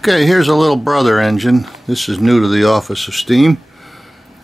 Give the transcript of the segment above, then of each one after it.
Okay, here's a little brother engine. This is new to the Office of Steam.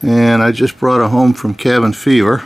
And I just brought it home from Cabin Fever.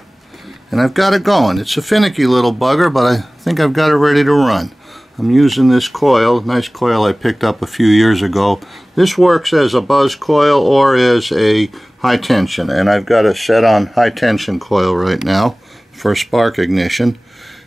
And I've got it going. It's a finicky little bugger, but I think I've got it ready to run. I'm using this coil, nice coil I picked up a few years ago. This works as a buzz coil or as a high tension. And I've got it set on high tension coil right now for spark ignition.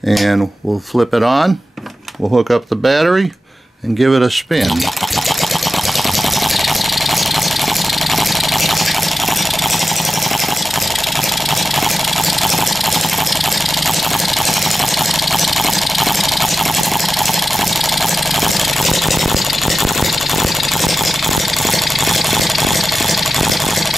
And we'll flip it on. We'll hook up the battery and give it a spin.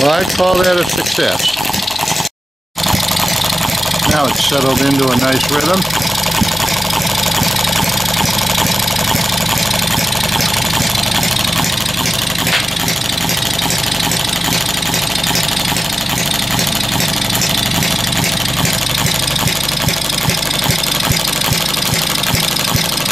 Well, I'd call that a success. Now it's settled into a nice rhythm.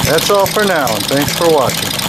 That's all for now, and thanks for watching.